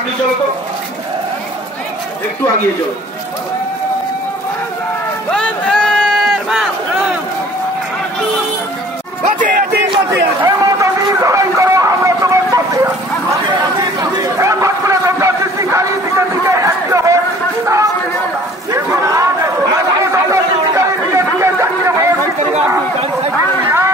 আগিয়ে চলো তো। একটু আগিয়ে চলো।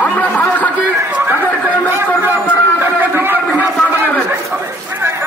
আমরা ভালো থাকি তাদেরকে অনুরোধ করব আপনারা আমাদেরকে ধিক্কার দিয়ে পাঠা দেবেন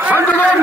বন্ধুগণ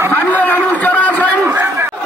স্থানীয় মানুষ যারা আছেন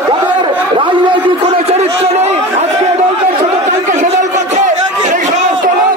তাদের রাজনৈতিক কোন চরিত্র নেই আজকে দল করছে তাদেরকে সদল করছে সেই সমস্ত লোক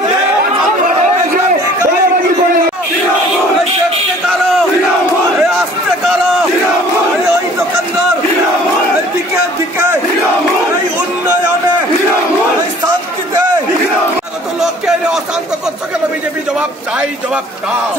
বাড়াবাড়ি করে দেখতে কারও এই আসতে কারও এই ওই দোকানদার এই দিকে দিকে এই উন্নয়নে এই শান্তিতে আগত লোককে এই অশান্ত করছ কেন বিজেপি জবাব চাই জবাব দাও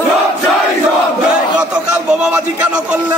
এই গতকাল বোমাবাজি কেন করলে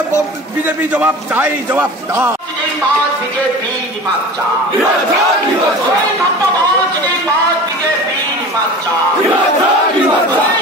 বিজেপি জবাব চাই জবাব দাও। বিজেপি জবাব চাই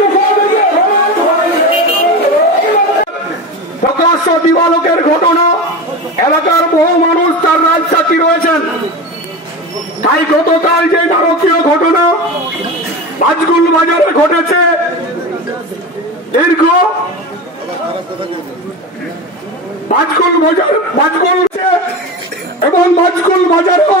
এবং বাজকুল বাজারেও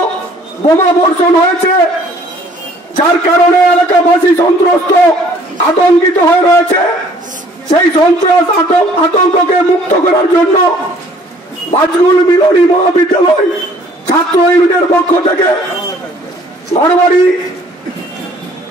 বোমা বর্ষণ হয়েছে, যার কারণে এলাকাবাসী সন্ত্রস্ত আতঙ্কিত হয়ে রয়েছে। সেই সন্ত্রাস আতঙ্ককে মুক্ত করার জন্য বাজগুল মিলনী মহাবিদ্যালয় ছাত্র ইউনিটের পক্ষ থেকে নরবাড়ি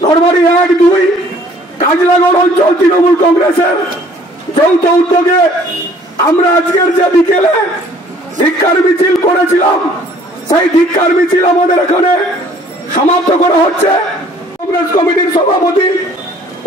নরবাড়ি এক দুই, কাজলাগড় অঞ্চল তৃণমূল কংগ্রেসের যৌথ উদ্যোগে আমরা আজকের যে বিকেলে ধিক্কার মিছিল করেছিলাম, সেই ধিক্কার মিছিল আমাদের এখানে সমাপ্ত করা হচ্ছে। কংগ্রেস কমিটির সভাপতি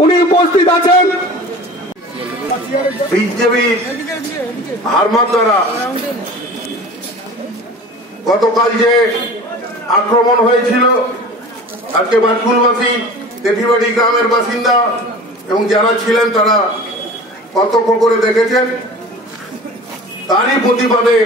উনি উপস্থিত আছেন। বিজেপি হারমাত দ্বারা গতকাল যে আক্রমণ হয়েছিল আজকে বাজকুলবাসী তেঠিবাড়ি গ্রামের বাসিন্দা এবং যারা ছিলেন তারা প্রত্যক্ষ করে দেখেছেন? তারই প্রতিবাদে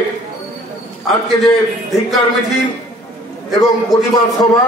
আজকে যে ধিক্কার মিছিল এবং প্রতিবাদ সভা,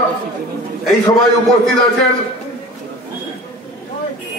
এই সভায় উপস্থিত আছেন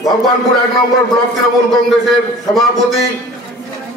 ভগবানপুর এক নম্বর ব্লক তৃণমূল কংগ্রেসের সভাপতি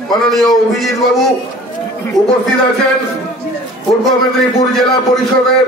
মাননীয় অভিজিৎ বাবু উপস্থিত আছেন পূর্ব মেদিনীপুর জেলা পরিষদের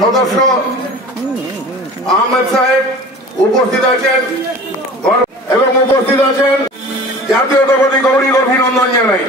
সদস্য আহমেদ সাহেব। উপস্থিত আছেন এবং উপস্থিত আছেন জাতীয় জাতীয়তাবাদী গৌরী অভিনন্দন জানাই।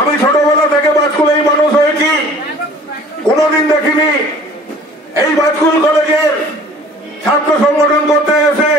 আমি ছোটবেলা থেকে বাজকুলেই মানুষ হয়েছি। কোনোদিন দেখিনি। এই বাজকুল কলেজের ছাত্র সংগঠন করতে এসে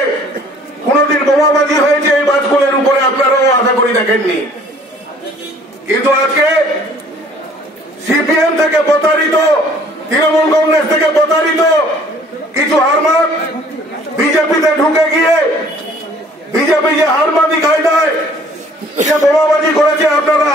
কোনদিন বোমাবাজি হয়েছে এই বাজকুলের উপরে, আপনারাও আশা করি দেখেননি। কিন্তু আজকে সিপিএম থেকে প্রতারিত, তৃণমূল কংগ্রেস থেকে প্রতারিত কিছু হারমাত বিজেপিতে ঢুকে গিয়ে বিজেপি যে হারমাদি কায়দায় যে বোমাবাজি করেছে আপনারা,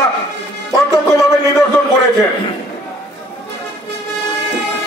প্রত্যক্ষভাবে নিদর্শন করেছেন।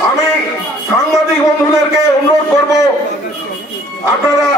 আমি সাংবাদিক বন্ধুদেরকে অনুরোধ করব, আপনারা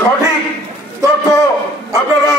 সঠিক তথ্য আপনারা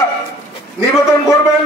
নিবেদন করবেন,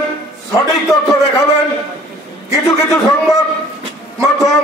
সঠিক তথ্য দেখাবেন। কিছু কিছু সংবাদ মাধ্যম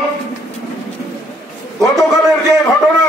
গতকালের যে ঘটনা,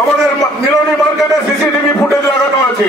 আমাদের মিলনী মার্কেটে সিসিটিভি ফুটেজ লাগানো আছে।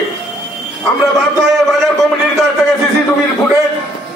আমরা বাধ্য হয়ে বাজার কমিটির কাছ থেকে সিসিটিভির ফুটেজ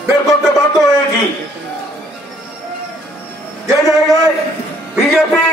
বের করতে বাধ্য হয়েছি। যে জায়গায় বিজেপি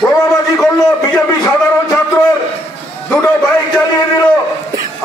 বোমাবাজি করল, বিজেপি সাধারণ ছাত্রের দুটো বাইক চালিয়ে দিল।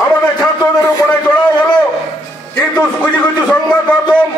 আমাদের ছাত্রদের উপরে চড়াও হলো। কিন্তু কিছু কিছু সংবাদ মাধ্যম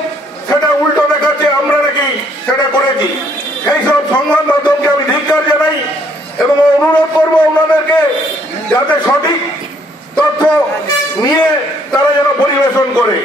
সেটা উল্টো দেখাচ্ছে, আমরা নাকি সেটা করেছি। সেই সব সংবাদ মাধ্যমকে আমি ধিক্কার জানাই এবং অনুরোধ করব ওনাদেরকে যাতে সঠিক তথ্য নিয়ে তারা যেন পরিবেশন করে।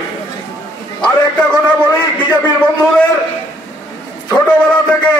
আর একটা কথা বলি, বিজেপির বন্ধুদের ছোটবেলা থেকে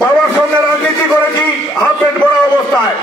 বাবার সঙ্গে রাজনীতি করেছি, হাফ প্যান্ট পরা অবস্থায়।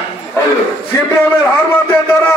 সিপিএম এর হার মানদের দ্বারা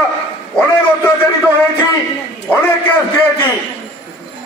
অনেক অত্যাচারিত হয়েছি, অনেক কেস খেয়েছি।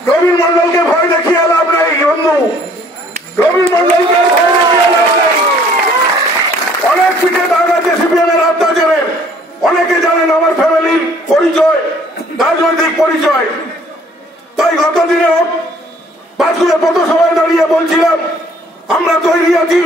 রবীন মন্ডলকে ভয় দেখিয়ে লাভ নেই, বন্ধু। নেই অনেক পিঠে দাগ আছে সিপিএম এর অত্যাচারের অনেকে জানেন আমার ফ্যামিলির পরিচয়, রাজনৈতিক পরিচয়। তাই গত দিনেও বাসগুলো কত দাঁড়িয়ে বলছিলাম, আমরা তৈরি আছি।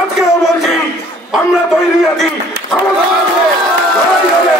আজকেও বলছি, আমরা তৈরি আছি। ক্ষমতা থাকলে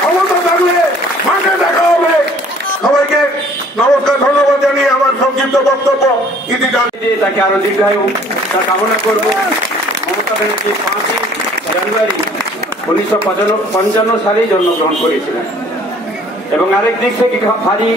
ক্ষমতা থাকলে মাঠে দেখা নমস্কার, ধন্যবাদ জানিয়ে আমার সংক্ষিপ্ত বক্তব্য ইতিটা দিয়ে তাকে আরও দীর্ঘায়ু, তা কামনা করব। মমতা ব্যানার্জি পাঁচই জানুয়ারি উনিশশো পঞ্চান্ন সালেই জন্মগ্রহণ করেছিলেন। এবং আরেক দিক থেকে ভারী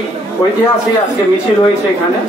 ঐতিহাসিক আজকে মিছিল হয়েছে এখানে।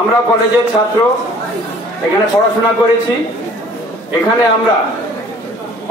আমরা কলেজের ছাত্র, এখানে পড়াশোনা করেছি। এখানে আমরা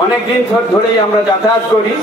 অনেক দিন ধরেই আমরা যাতায়াত করি।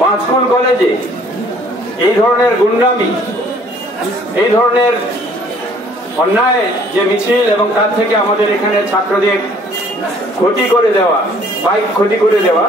পাঁচকুল কলেজে এই ধরনের গুন্ডামি এই ধরনের অন্যায় যে মিছিল এবং তার থেকে আমাদের এখানে ছাত্রদের ক্ষতি করে দেওয়া, বাইক ক্ষতি করে দেওয়া,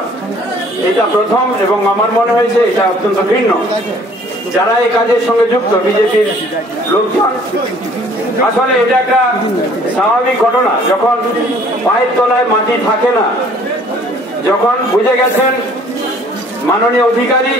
এটা প্রথম এবং আমার মনে হয়েছে এটা অত্যন্ত ভিন্ন যারা এই কাজের সঙ্গে যুক্ত, বিজেপির লোকজন, আসলে এটা একটা স্বাভাবিক ঘটনা। যখন পায়ের তলায় মাটি থাকে না, যখন বুঝে গেছেন মাননীয় অধিকারী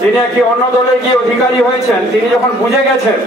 তিনি একটি অন্য দলের গিয়ে অধিকারী হয়েছেন। তিনি যখন বুঝে গেছেন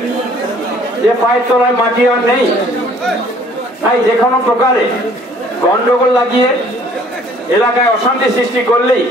যে পায়ের তলায় মাটি আর নেই, তাই যে কোনো প্রকারে গন্ডগোল লাগিয়ে এলাকায় অশান্তি সৃষ্টি করলেই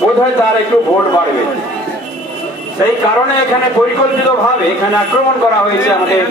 বোধ হয় তার একটু ভোট বাড়বে। সেই কারণে এখানে পরিকল্পিত ভাবে এখানে আক্রমণ করা হয়েছে আমাদের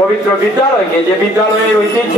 পবিত্র বিদ্যালয়কে, যে বিদ্যালয়ের ঐতিহ্য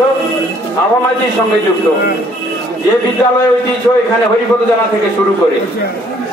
আবামাজির সঙ্গে যুক্ত। যে বিদ্যালয় ঐতিহ্য এখানে হরিপদ জানা থেকে শুরু করে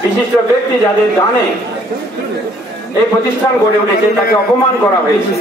বিশিষ্ট ব্যক্তি যাদের জানে এই প্রতিষ্ঠান গড়ে উঠেছে তাকে অপমান করা হয়েছে।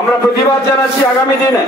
আমরা প্রতিবাদ জানাচ্ছি আগামী দিনে।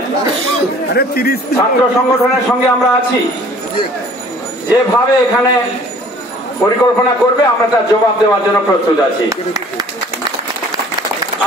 ছাত্র সংগঠনের সঙ্গে আমরা আছি। যেভাবে এখানে পরিকল্পনা করবে আমরা তার জবাব দেওয়ার জন্য প্রস্তুত আছি।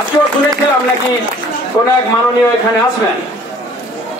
আজকেও শুনেছিলাম নাকি কোন এক মাননীয় এখানে আসবেন?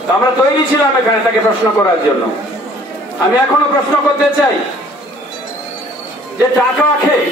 তো আমরা তৈরি ছিলাম এখানে তাকে প্রশ্ন করার জন্য। আমি এখনও প্রশ্ন করতে চাই যে টাকা খেয়ে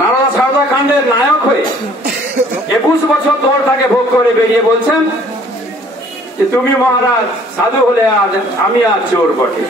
নারদা সারদা কাণ্ডের নায়ক হয়ে একুশ বছর ধর তাকে ভোগ করে বেরিয়ে বলছেন যে তুমি মহারাজ, সাধু হলে আজ আমি আজ চোর বটে।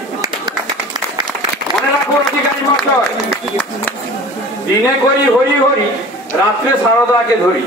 মনে রাখব অধিকারী মশাই দিনে করি, হরি হরি, রাত্রে সারদাকে ধরি।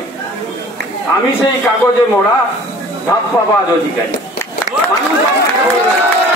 আমি সেই কাগজে মোড়া ধাপ্পাবাজ অধিকারী। মানুষ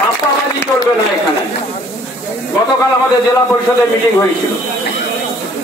ধাপ্পাবাজি করবে না এখানে। গতকাল আমাদের জেলা পরিষদের মিটিং হয়েছিল।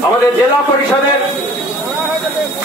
আমাদের জেলা পরিষদের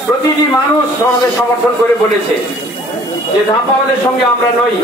প্রতিটি মানুষ আমাদের সমর্থন করে বলেছে যে ধাপাওয়াদের সঙ্গে আমরা নই,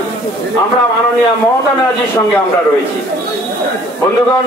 আমরা মাননীয় মমতা ব্যানার্জির সঙ্গে আমরা রয়েছি। বন্ধুগণ,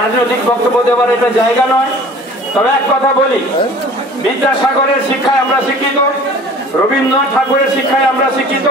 রাজনৈতিক বক্তব্য দেওয়ার এটা জায়গা নয়। তবে এক কথা বলি, বিদ্যাসাগরের শিক্ষায় আমরা শিক্ষিত, রবীন্দ্রনাথ ঠাকুরের শিক্ষায় আমরা শিক্ষিত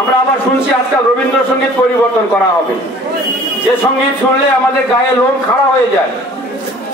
আমরা আবার শুনছি আজকাল রবীন্দ্রসঙ্গীত পরিবর্তন করা হবে। যে সংগীত শুনলে আমাদের গায়ে লোম খাড়া হয়ে যায়,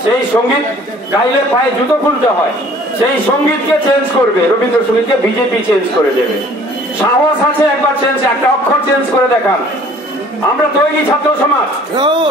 সেই সংগীত গাইলে পায়ে জুতো খুলতে হয়, সেই সঙ্গীতকে চেঞ্জ করবে, রবীন্দ্রসঙ্গীতকে বিজেপি চেঞ্জ করে দেবে। সাহস আছে একবার চেঞ্জ একটা অক্ষর চেঞ্জ করে দেখান। আমরা তৈরি ছাত্র সমাজ,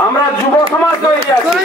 আমরা যুব সমাজ তৈরি আছি।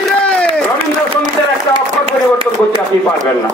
রবীন্দ্রসঙ্গীতের একটা অক্ষর পরিবর্তন করতে আপনি পারবেন না।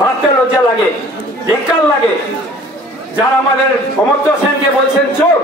ভাবতে লজ্জা লাগে ধিক্কার লাগে। যারা আমাদের অমর্ত্য সেনকে বলছেন, চোর!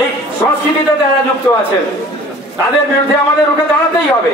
এই সংস্কৃতিতে যারা যুক্ত আছেন, তাদের বিরুদ্ধে আমাদের রুখে দাঁড়াতেই হবে।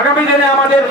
আগামী দিনে আমাদের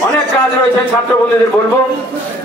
অনেক কাজ রয়েছে ছাত্র বন্ধুদের বলব,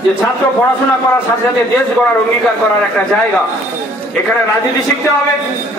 যে ছাত্র পড়াশোনা করার সাথে সাথে দেশ গড়ার অঙ্গীকার করার একটা জায়গা। এখানে রাজনীতি শিখতে হবে,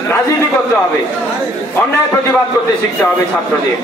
রাজনীতি করতে হবে, অন্যায় প্রতিবাদ করতে শিখতে হবে ছাত্রদের।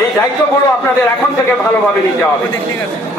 এই দায়িত্বগুলো আপনাদের এখন থেকে ভালোভাবে নিতে হবে।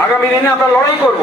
আগামী দিনে আমরা লড়াই করব।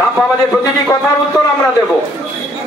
আমাদের প্রতিটি কথার উত্তর আমরা দেব।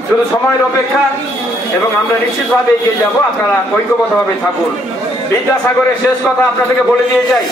শুধু সময়ের অপেক্ষা এবং আমরা নিশ্চিতভাবে এগিয়ে যাব। আপনারা ঐক্যবদ্ধভাবে থাকুন। বিদ্যাসাগরের শেষ কথা আপনাদেরকে বলে দিয়ে যাই।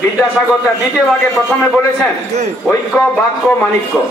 বিদ্যাসাগর তার দ্বিতীয় ভাগে প্রথমে বলেছেন, ঐক্য, বাক্য মানিক্য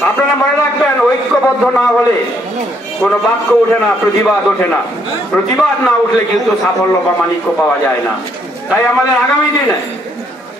আপনারা মনে রাখবেন, ঐক্যবদ্ধ না হলে কোনো বাক্য ওঠে না, প্রতিবাদ ওঠে না। প্রতিবাদ না উঠলে কিন্তু সাফল্য বা মানিক্য পাওয়া যায় না। তাই আমাদের আগামী দিনে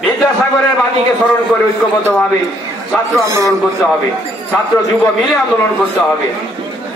বিদ্যাসাগরের বাণীকে স্মরণ করে ঐক্যবদ্ধভাবে ছাত্র আন্দোলন করতে হবে। ছাত্র, যুব মিলে আন্দোলন করতে হবে।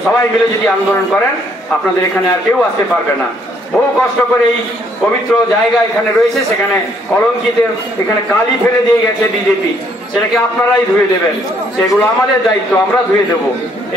সবাই মিলে যদি আন্দোলন করেন, আপনাদের এখানে আর কেউ আসতে পারবে না। বহু কষ্ট করে এই পবিত্র জায়গা এখানে রয়েছে, সেখানে কলঙ্কিতে এখানে কালি ফেলে দিয়ে গেছে বিজেপি। সেটাকে আপনারাই ধুয়ে দেবেন। সেগুলো আমাদের দায়িত্ব, আমরা ধুয়ে দেব।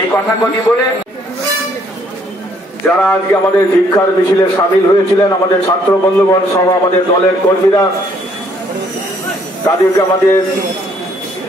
এই কথা কটি বলে যারা আজকে আমাদের দীক্ষার মিছিলে সামিল হয়েছিলেন, আমাদের ছাত্র বন্ধুগণ, সহ আমাদের দলের কর্মীরা, তাদেরকে আমাদের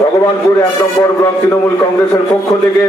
ভগবানপুর এক নম্বর ব্লক তৃণমূল কংগ্রেসের পক্ষ থেকে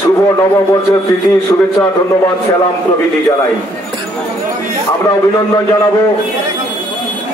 শুভ নববর্ষের প্রীতি, শুভেচ্ছা, ধন্যবাদ, সালাম প্রভৃতি জানাই। আমরা অভিনন্দন জানাব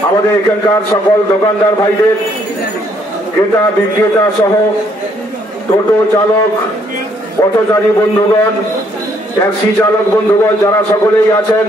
আমাদের এখানকার সকল দোকানদার ভাইদের, ক্রেতা, বিক্রেতা সহ টোটো চালক, পথচারী বন্ধুগণ, ট্যাক্সি চালক বন্ধুগণ, যারা সকলেই আছেন,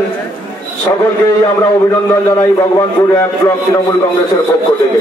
সকলকেই আমরা অভিনন্দন জানাই ভগবানপুর এক ব্লক তৃণমূল কংগ্রেসের পক্ষ থেকে।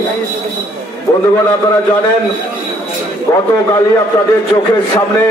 বন্ধুগণ, আপনারা জানেন, গতকালই আপনাদের চোখের সামনে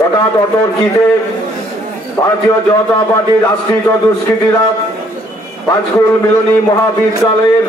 হঠাৎ অতর্কিতে ভারতীয় জনতা পার্টির আশ্রিত দুষ্কৃতীরা পাঁচকুল মিলনী মহাবিদ্যালয়ের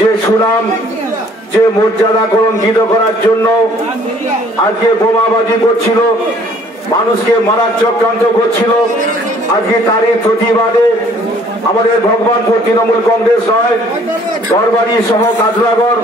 যে সুনাম, যে মর্যাদা কলঙ্কিত করার জন্য আজকে বোমাবাজি করছিল, মানুষকে মারার চক্রান্ত করছিল, আজকে তারই প্রতিবাদে আমাদের ভগবানপুর তৃণমূল কংগ্রেস নয়, ঘরবাড়ি সহ কাজরাগর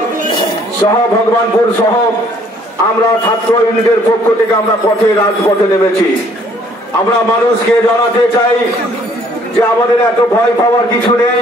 সহ ভগবানপুর সহ আমরা ছাত্র ইউনিটের পক্ষ থেকে আমরা পথে রাজপথে নেমেছি। আমরা মানুষকে জানাতে চাই যে আমাদের এত ভয় পাওয়ার কিছু নেই।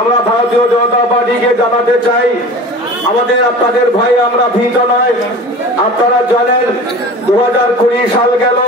আমরা ভারতীয় জনতা পার্টিকে জানাতে চাই আমাদের, আপনাদের ভয়ে আমরা ভীত নয়। আপনারা জানেন দু হাজার কুড়ি সাল গেল,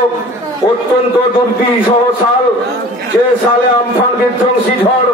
অত্যন্ত দুর্বিষহ সাল। যে সালে আমফান বিধ্বংসী ঝড়,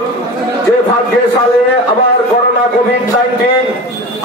যে ভাগ্যে সালে আবার করোনা কোভিড নাইন্টিন,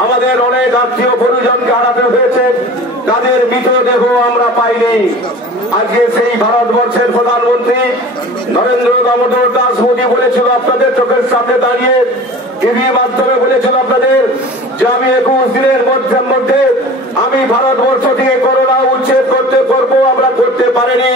আমাদের অনেক আত্মীয় পরিজনকে হারাতে হয়েছে। তাদের মৃতদেহ আমরা পাইনি। আজকে সেই ভারতবর্ষের প্রধানমন্ত্রী নরেন্দ্র দামোদর দাস মোদী বলেছিল, আপনাদের চোখের সামনে দাঁড়িয়ে টিভি মাধ্যমে বলেছিল আপনাদের যে আমি একুশ দিনের মধ্যে মধ্যে আমি ভারতবর্ষ থেকে করোনা উচ্ছেদ করতে করব আমরা করতে পারিনি।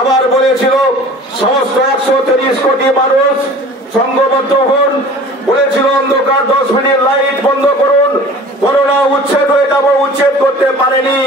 আবার বলেছিল, সমস্ত একশো তিরিশ কোটি মানুষ সংঘবদ্ধ হন। বলেছিল, অন্ধকার দশ মিনিট লাইট বন্ধ করুন। করোনা উচ্ছেদ হয়ে যাব, উচ্ছেদ করতে পারেনি।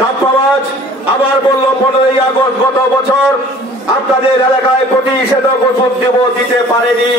ধাপ্পাবাজ আবার বলল, পনেরোই আগস্ট গত বছর আপনাদের এলাকায় প্রতিষেধক ওষুধ দিব, দিতে পারেনি।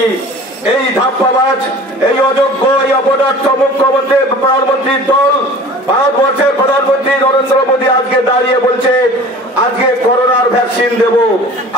এই ধাপ্পাবাজ, এই অযোগ্য, এই অপদার্থ মুখ্যমন্ত্রী, প্রধানমন্ত্রীর দল, ভারতবর্ষের প্রধানমন্ত্রী নরেন্দ্র মোদী আজকে দাঁড়িয়ে বলছে, আজকে করোনার ভ্যাকসিন দেব।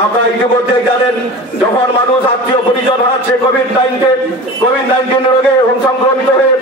আপনারা ইতিমধ্যে জানেন, যখন মানুষ আত্মীয় পরিজন হারাচ্ছে কোভিড নাইন্টিন কোভিড নাইন্টিন রোগে সংক্রমিত হয়ে,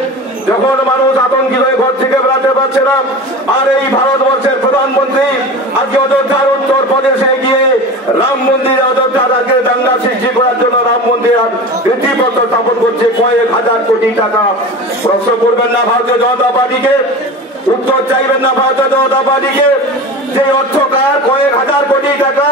যখন মানুষ আতঙ্কিত হয়ে ঘর থেকে বেড়াতে পারছে না, আর এই ভারতবর্ষের প্রধানমন্ত্রী আজকে অযোধ্যার উত্তর প্রদেশে গিয়ে রাম মন্দিরে অযোধ্যার আজকে দাঙ্গা সৃষ্টি করার জন্য রাম মন্দির ভিত্তিপত্র স্থাপন করছে কয়েক হাজার কোটি টাকা। প্রশ্ন করবেন না ভারতীয় জনতা পার্টিকে, উত্তর চাইবেন না ভারতীয় জনতা পার্টিকে। যে অর্থ কার, কয়েক হাজার কোটি টাকা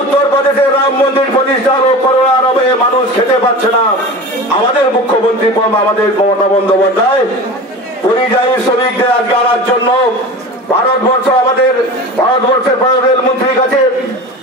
উত্তর প্রদেশের রাম মন্দির প্রতিষ্ঠা ও করোনার অবে মানুষ খেতে পাচ্ছে না। আমাদের মুখ্যমন্ত্রী আমাদের মমতা বন্দ্যোপাধ্যায়, পরিযায়ী শ্রমিকদের আজকে আনার জন্য ভারতবর্ষ আমাদের, ভারতবর্ষের রেলমন্ত্রীর কাছে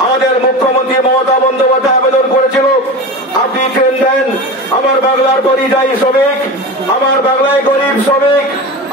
আমাদের মুখ্যমন্ত্রী মমতা বন্দ্যোপাধ্যায় আবেদন করেছিল, আপনি ট্রেন দেন, আমার বাংলার পরিযায়ী শ্রমিক, আমার বাংলায় গরিব শ্রমিক,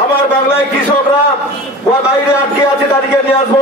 আমার বাংলায় কৃষকরা বাইরে আটকে আছে, তাদেরকে নিয়ে আসব।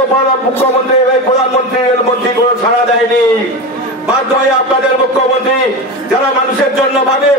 মুখ্যমন্ত্রী প্রধানমন্ত্রী রেলমন্ত্রী কোনো ছাড়া দেয়নি। বাধ্য হয়ে আপনাদের মুখ্যমন্ত্রী, যারা মানুষের জন্য ভাবে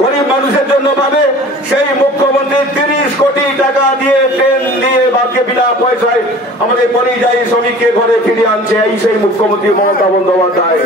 গরিব মানুষের জন্য ভাবে সেই মুখ্যমন্ত্রী তিরিশ কোটি টাকা দিয়ে ট্রেন দিয়ে বাকি বিনা পয়সায় আমাদের পরিযায়ী শ্রমিককে ঘরে ফিরিয়ে আনছে এই সেই মুখ্যমন্ত্রী মমতা বন্দ্যোপাধ্যায়।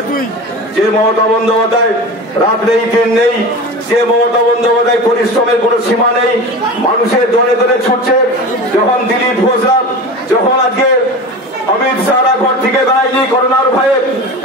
যে মমতা বন্দ্যোপাধ্যায় রাত নেই, দিন নেই, যে মমতা বন্দ্যোপাধ্যায় পরিশ্রমের কোনো সীমা নেই, মানুষের দলে দলে ছুটছে। যখন দিলীপ ঘোষরা যখন আজকে অমিত শাহরা ঘর থেকে বেড়ায়নি করোনার ভয়ে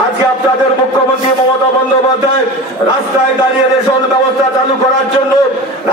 আজকে আপনাদের মুখ্যমন্ত্রী মমতা বন্দ্যোপাধ্যায় রাস্তায় দাঁড়িয়ে রেশন ব্যবস্থা চালু করার জন্য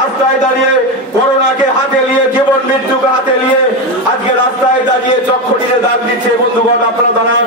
রাস্তায় দাঁড়িয়ে করোনাকে হাতে নিয়ে, জীবন মৃত্যুকে হাতে নিয়ে আজকে রাস্তায় দাঁড়িয়ে চক্ষরিতে দাগ দিচ্ছে বন্ধুগণ, আপনারা দাঁড়ান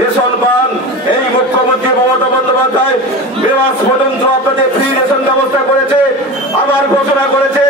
রেশন পান। এই মুখ্যমন্ত্রী মমতা বন্দ্যোপাধ্যায় মে মাস পর্যন্ত আপনাদের ফ্রি রেশন ব্যবস্থা করেছে, আবার ঘোষণা করেছে,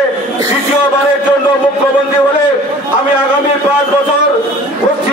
দ্বিতীয়বারের জন্য মুখ্যমন্ত্রী হলে আমি আগামী পাঁচ বছর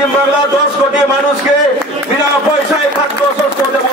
পশ্চিম বাংলার দশ কোটি মানুষকে বিনা পয়সায় খাদ্য শস্য দেব।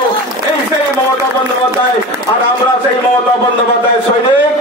এই সেই মমতা বন্দ্যোপাধ্যায়। আর আমরা সেই মমতা বন্দ্যোপাধ্যায় সৈনিক।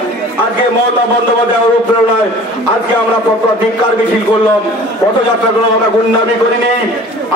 আজকে মমতা বন্দ্যোপাধ্যায় অনুপ্রেরণায় আজকে আমরা পত্র ধিক্কার মিছিল করলাম। পথযাত্রা করলাম আমরা গুন্ডামি করিনি,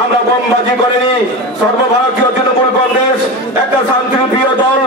আমরা বোমবাজি করিনি। সর্বভারতীয় তৃণমূল কংগ্রেস, একটা শান্তির প্রিয় দল,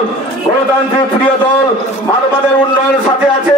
গণতান্ত্রিক প্রিয় দল মানবাদের উন্নয়নের সাথে আছে,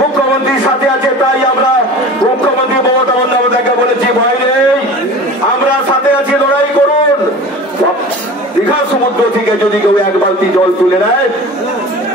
মুখ্যমন্ত্রীর সাথে আছে, তাই আমরা মুখ্যমন্ত্রী মমতা বন্দ্যোপাধ্যায়কে বলেছি ভয় নেই আমরা সাথে আছি লড়াই করুন দীঘা সমুদ্র থেকে যদি কেউ এক বালতি জল তুলে নেয়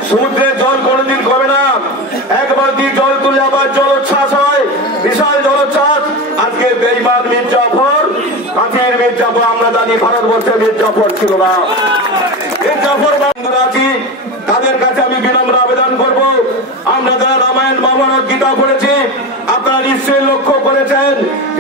সমুদ্রের জল কোনোদিন কমে না। এক বালতি জল তুলে আবার জলোচ্ছ্বাস হয়। বিশাল জলোচ্ছ্বাস। আজকে বেইমান মীর জাফর কাঁথির মীর জাফর, আমরা জানি ভারতবর্ষে মীর জাফর ছিল না। মীর জাফর বন্ধুরা আছি, তাদের কাছে আমি বিনম্র আবেদন করব। আমরা যারা রামায়ণ, মহাভারত গীতা পড়েছি, আপনারা নিশ্চয়ই লক্ষ্য করেছেন,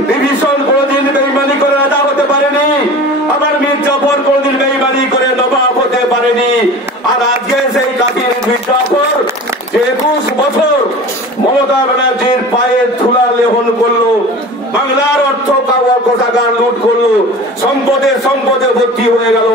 বিভীষণ কোনোদিন বেইমানি করে রাজা হতে পারেনি আবার মীর জাফর কোনোদিন বেইমানি করে নবাব হতে পারেনি আর আজকে জাফর যে একুশ বছর মমতা ব্যানার্জির পায়ে ধুলা লেহন করল, বাংলার অর্থ কোষাগার লুট করল, সম্পদে সম্পদে ভর্তি হয়ে গেল।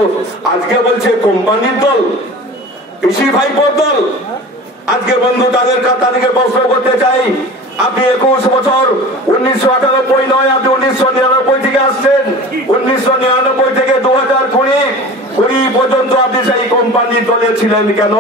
আজকে বলছে কোম্পানির দল কৃষি ভাইপোর দল। আজকে বন্ধু তাদের তাদেরকে প্রশ্ন করতে চাই, আপনি একুশ বছর উনিশশো আটানব্বই নয়, আপনি উনিশশো নিরানব্বই থেকে আসছেন। উনিশশো নিরানব্বই থেকে দু হাজার কুড়ি কুড়ি পর্যন্ত আপনি সেই কোম্পানির দলে ছিলেন কেন?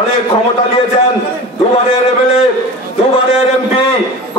অনেক ক্ষমতা নিয়েছেন। দুবারের এমএলএ দুবারের এমপি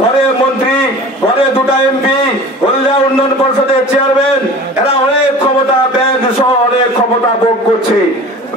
ঘরে মন্ত্রী, ঘরে দুটা এমপি কল্যাণ উন্নয়ন পরিষদের চেয়ারম্যান এরা অনেক ক্ষমতা ব্যাংক সহ অনেক ক্ষমতা ভোগ করছে।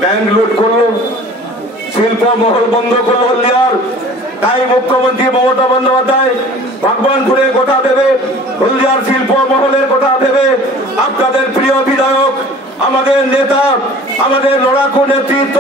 ব্যাংক লুট করল, শিল্প মহল বন্ধ করল হলদিয়ার। তাই মুখ্যমন্ত্রী মমতা বন্দ্যোপাধ্যায় ভগবানপুরে কথা দেবে, হলদিয়ার শিল্প মহলের কথা দেবে। আপনাদের প্রিয় বিধায়ক আমাদের নেতা, আমাদের লড়াকু নেতৃত্ব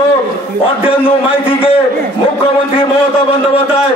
অর্ধেন্দু মাইতিকে মুখ্যমন্ত্রী মমতা বন্দ্যোপাধ্যায়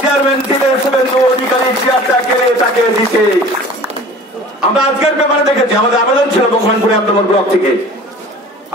চেয়ারম্যান থেকে শুভেন্দু অধিকারী চেয়ারটা কেড়ে তাকে দিচ্ছে আমরা আজকের ব্যাপারে দেখেছি, আমাদের আবেদন ছিল ভগবানপুরে নম্বর ব্লক থেকে।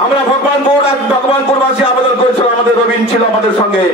আমরা ভগবানপুর ভগবানপুরবাসী আবেদন করেছিল, আমাদের রবীন ছিল আমাদের সঙ্গে।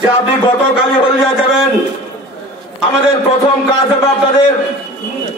যে আপনি গতকালই হলদিয়া যাবেন, আমাদের প্রথম কাজ হবে আপনাদের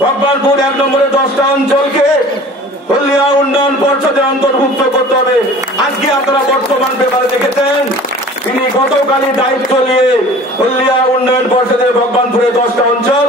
ভগবানপুর এক নম্বরে দশটা অঞ্চলকে হলদিয়া উন্নয়ন পর্ষদে অন্তর্ভুক্ত করতে হবে। আজকে আপনারা বর্তমান পেপারে দেখেছেন, তিনি গতকালই দায়িত্ব নিয়ে হলদিয়া উন্নয়ন পর্ষদের ভগবানপুরে দশটা অঞ্চল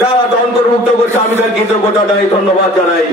তারা অন্তর্ভুক্ত করছে, আমি তার কৃতজ্ঞতা জানাই ধন্যবাদ জানাই।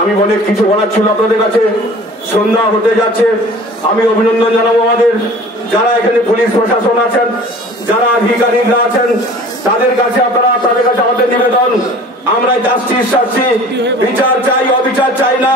আমি অনেক কিছু বলার ছিল আপনাদের কাছে, সন্ধ্যা হতে যাচ্ছে, আমি অভিনন্দন জানাব আমাদের। যারা এখানে পুলিশ প্রশাসন আছেন, যারা আধিকারিকরা আছেন, তাদের কাছে আপনারা, তাদের কাছে আমাদের নিবেদন। আমরা জাস্টিস চাচ্ছি বিচার চাই, অবিচার চাই না।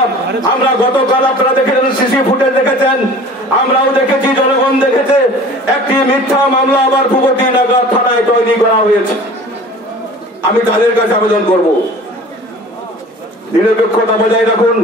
আমরা গতকাল আপনারা দেখেছেন, সিসি ফুটেজ দেখেছেন। আমরাও দেখেছি, জনগণ দেখেছে। একটি মিথ্যা মামলা আবার ভুবতী নগর থানায় তৈরি করা হয়েছে। আমি তাদের কাছে আবেদন করব। নিরপেক্ষতা বজায় রাখুন।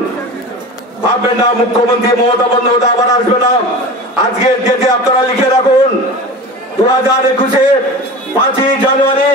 ভাববেন না, মুখ্যমন্ত্রী মমতা বন্দ্যোপাধ্যায় আবার আসবে না। আজকের ডেটে আপনারা লিখে রাখুন দু হাজার একুশে পাঁচই জানুয়ারি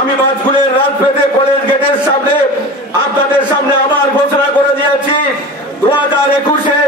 আমি মাঝপুরের রাজপেটে কলেজ গেটের সামনে আপনাদের সামনে আবার ঘোষণা করে দিয়েছি। দু হাজার একুশে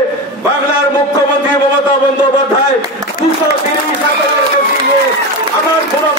বাংলার মুখ্যমন্ত্রী মমতা বন্দ্যোপাধ্যায় দুশো তিরিশ হাজারের বেশি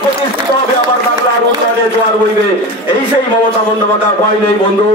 প্রতিষ্ঠিত হবে আবার বাংলার উন্নয়নে জোয়ার বইবে। এই সেই মমতা বন্দ্যোপাধ্যায়, ভয় নেই বন্ধু।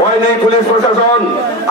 ভয় নেই পুলিশ প্রশাসন।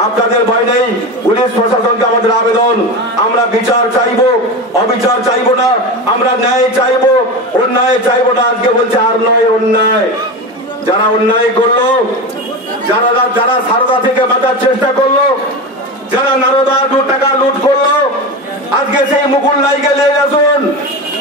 আপনাদের ভয় নেই, পুলিশ প্রশাসনকে আমাদের আবেদন। আমরা বিচার চাইব, অবিচার চাইব না, আমরা ন্যায় চাইব, অন্যায় চাইব না। আজকে বলছে, আর নয় অন্যায়। যারা অন্যায় করল, যারা যারা সারদা থেকে বাঁচার চেষ্টা করল, যারা নারদা দু টাকা লুট করল, আজকে সেই মুকুল নাইকে নিয়ে আসুন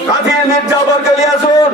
কাঁথি মির্জাবরকে নিয়ে আসুন,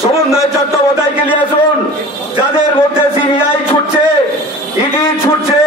সমন্বয় চট্টোপাধ্যায়কে নিয়ে আসুন, যাদের মধ্যে সিবিআই ছুটছে ইডি ছুটছে।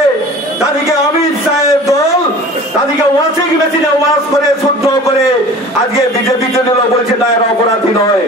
তাদেরকে অমিত সাহেব দল, তাদেরকে ওয়াশিং মেশিনে ওয়াশ করে, শুদ্ধ করে আজকে বিজেপি দিল বলছে, না, এরা অপরাধী নয়।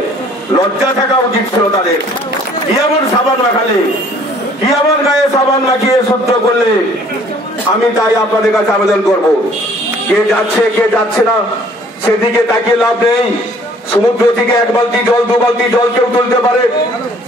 লজ্জা থাকা উচিত ছিল তাদের। কি এমন সাবান মাখালে? কি এমন গায়ে সাবান মাখিয়ে শুদ্ধ করলে? আমি তাই আপনাদের কাছে আবেদন করব। কে যাচ্ছে কে যাচ্ছে না, সেদিকে তাকিয়ে লাভ নেই। সমুদ্র থেকে এক বালতি জল, দু বালতি জল কেউ তুলতে পারে,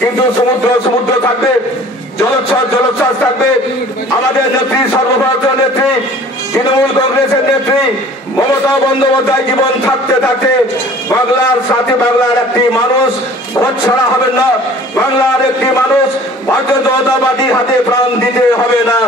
কিন্তু সমুদ্র সমুদ্র থাকবে। জলোচ্ছ্বাস জলোচ্ছ্বাস থাকবে। আমাদের নেত্রী, সর্বভারতীয় নেত্রী, তৃণমূল কংগ্রেসের নেত্রী মমতা বন্দ্যোপাধ্যায় জীবন থাকতে থাকতে বাংলার সাথে, বাংলার একটি মানুষ, ভোট ছাড়া হবেন না। বাংলার একটি মানুষ, ভারতীয় জনতা পার্টির হাতে প্রাণ দিতে হবে না।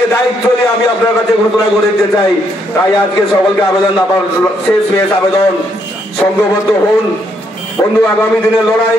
এ দায়িত্ব নিয়ে আমি আপনার কাছে ঘোষণা করে দিতে চাই। তাই আজকে সকলকে আবেদন আমার শেষ শেষ আবেদন। সংঘবদ্ধ হন। বন্ধু, আগামী দিনের লড়াই,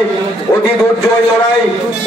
অতি দুর্জয় লড়াই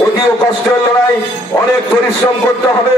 অতি কষ্টের লড়াই, অনেক পরিশ্রম করতে হবে,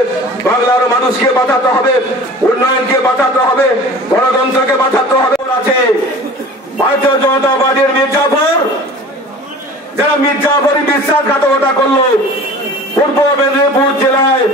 বাংলার মানুষকে বাঁচাতে হবে, উন্নয়নকে বাঁচাতে হবে, গণতন্ত্রকে বাঁচাতে হবে। আছে ভারতীয় জনতা পার্টির মির্জাফর যারা বিশ্বাসঘাতকতা করল, পূর্ব মেদিনীপুর জেলায়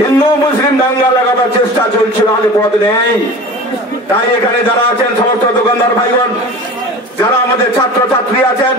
হিন্দু, মুসলিম, দাঙ্গা চেষ্টা চলছিল নেই। তাই এখানে যারা আছেন, সমস্ত দোকানদার ভাইগণ যারা আমাদের ছাত্র ছাত্রী আছেন,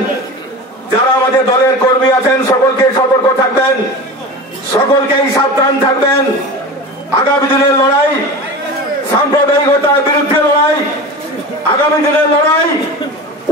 যারা আমাদের দলের কর্মী আছেন, সকলকে সতর্ক থাকবেন, সকলকেই সাবধান থাকবেন। আগামী দিনের লড়াই, সাম্প্রদায়িকতার বিরুদ্ধে লড়াই, আগামী দিনের লড়াই,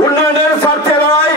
উন্নয়নের স্বার্থে লড়াই,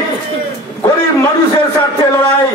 গরিব মানুষের স্বার্থে লড়াই,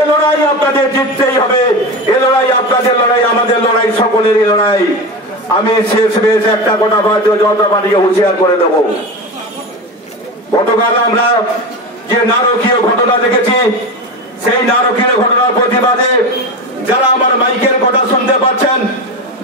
এ লড়াই আপনাদের জিততেই হবে, এ লড়াই আপনাদের লড়াই, আমাদের লড়াই সকলেরই লড়াই। আমি শেষ বেশ একটা কথা ভারতীয় জনতা পার্টিকে হুঁশিয়ার করে দেব। গতকাল আমরা যে নারকীয় ঘটনা দেখেছি, সেই নারকীয় ঘটনার প্রতিবাদে যারা আমার মাইকের কথা শুনতে পাচ্ছেন,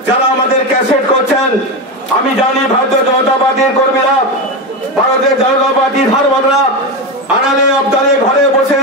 যারা আমাদের ক্যাসেট করছেন, আমি জানি ভারতীয় জনতা পার্টির কর্মীরা, ভারতের জনতা পার্টির ধারবানরা আড়ালে আবদালে ঘরে বসে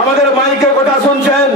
আমাদের মাইকের কথা শুনছেন।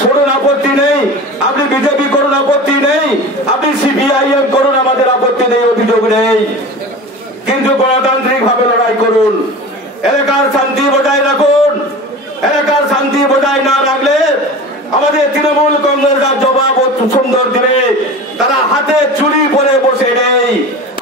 শুনুন, আপত্তি নেই। আপনি বিজেপি করুন, আপত্তি নেই। আপনি সিপিআইএম করুন, আমাদের আপত্তি নেই, অভিযোগ নেই। কিন্তু গণতান্ত্রিক ভাবে লড়াই করুন। এলাকার শান্তি বজায় রাখুন। এলাকার শান্তি বজায় না রাখলে আমাদের তৃণমূল কংগ্রেসরা জবাব সুন্দর দিবে তারা হাতে চুরি পরে বসে নেই।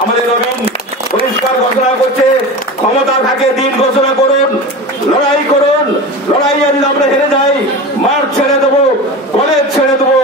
আমাদের নবীন পরিষ্কার ঘোষণা করছে ক্ষমতা থাকে দিন ঘোষণা করুন, লড়াই করুন, লড়াইয়ে যদি আমরা হেরে যাই, মাঠ ছেড়ে দেবো, কলেজ ছেড়ে দেবো,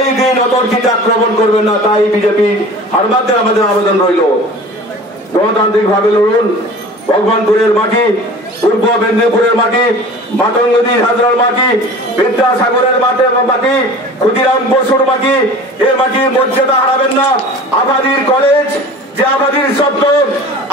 এই দিন অতর্কিত আক্রমণ করবেন না, তাই বিজেপি হারমাদের আমাদের আবেদন রইল। গণতান্ত্রিক ভাবে লড়ুন। ভগবানপুরের মাটি, পূর্ব মেদিনীপুরের মাটি মাতঙ্গদী হাজরার মাটি, বিদ্যাসাগরের মাঠে মাটি, ক্ষুদিরাম বসুর মাটি, এ মাটির মর্যাদা হারাবেন না। আবাদির কলেজ, যে আবাদির স্বপ্ন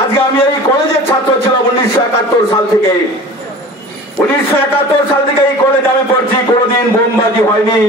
আজকে আমি এই কলেজের ছাত্র ছিলাম উনিশশো একাত্তর সাল থেকে। উনিশশো একাত্তর সাল থেকে এই কলেজে আমি পড়ছি, কোনোদিন বোমবাজি হয়নি।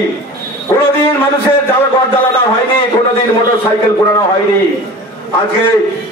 কোনোদিন মানুষের জ্বালা ঘর জ্বালানো হয়নি, কোনোদিন মোটর সাইকেল পোড়ানো হয়নি। আজকে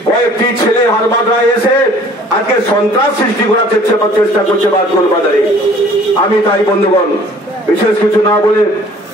কয়েকটি ছেলে হারমাদরা এসে আজকে সন্ত্রাস সৃষ্টি করার চেষ্টা চেষ্টা করছে বাজগোল বাজারে। আমি তাই, বন্ধুগণ, বিশেষ কিছু না বলে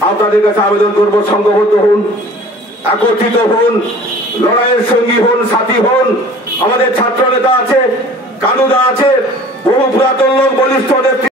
আপনাদের কাছে আবেদন করব, সংঘবদ্ধ হন, একত্রিত হন, লড়াইয়ের সঙ্গী হন, সাথী হন। আমাদের ছাত্র নেতা আছে, কানুদা আছে, বহু পুরাতন লোক, বলিষ্ঠ